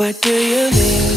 What do you mean?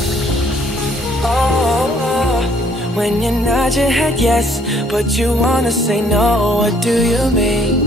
Oh, when you nod your head yes, but you wanna say no. What do you mean?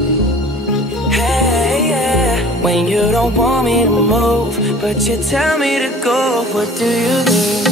Hey, yeah. When you don't want me to move, but you tell me to go. What do you mean?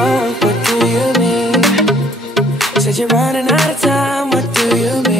Oh, what do you mean? Said you're running out of time. What do you mean?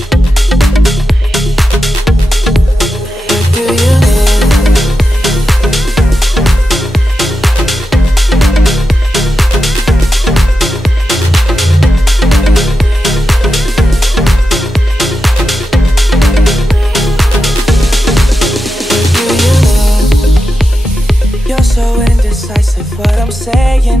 What I'm saying.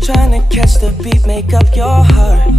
Trying to catch the beat, make up your heart.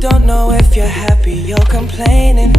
Don't know if you're happy or complaining.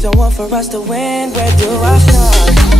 Don't want for us to win, where do I start?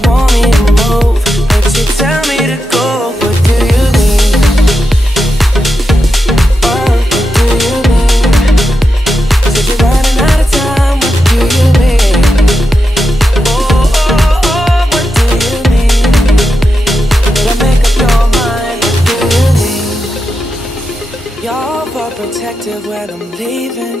protective when I'm leaving.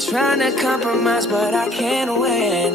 Trying to compromise, but I can't win.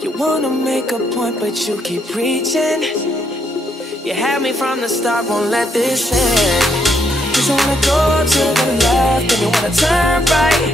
You wanna make a point, but you keep preaching. You had me from the start, won't let this end. Cause you wanna go to the left, and you wanna turn right.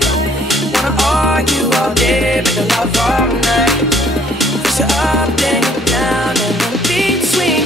Wanna argue all day, make love all night. Push you up, then you're down, and in between.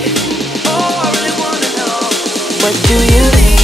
Oh, I really wanna know what do you think?